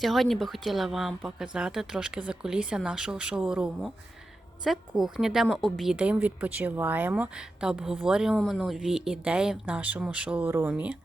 Сьогодні би хотіла вам показати трошки закулісся нашого шоуруму. Це кухня, де ми обідаємо, відпочиваємо та обговорюємо нові ідеї в нашому шоурумі.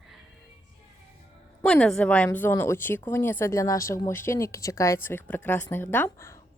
Ми називаємо зону очікування. Це для наших мужчин, які чекають своїх прекрасних дам,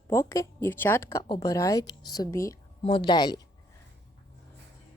поки дівчатка обирають собі моделі.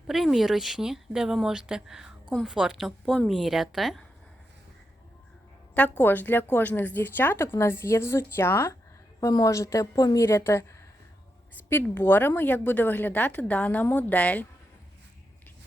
Примірочні, де ви можете комфортно поміряти. Також для кожних з дівчаток у нас є взуття. Ви можете поміряти з підборами, як буде виглядати дана модель.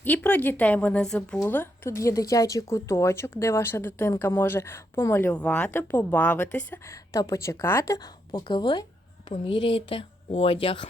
І про дітей ми не забули. Тут є дитячий куточок, де ваша дитинка може помалювати, побавитися та почекати, поки ви поміряєте одяг.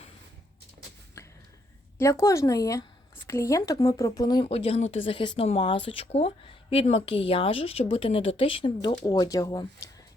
Для кожної з клієнток ми пропонуємо одягнути захисну масочку від макіяжу, щоб бути недотичним до одягу.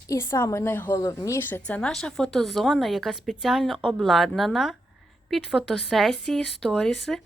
І саме найголовніше це наша фотозона, яка спеціально обладнана під фотосесії, сторіси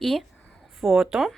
і фото.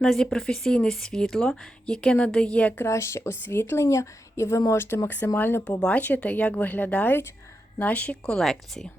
У нас є професійне світло, яке надає краще освітлення, і ви можете максимально побачити, як виглядають наші колекції.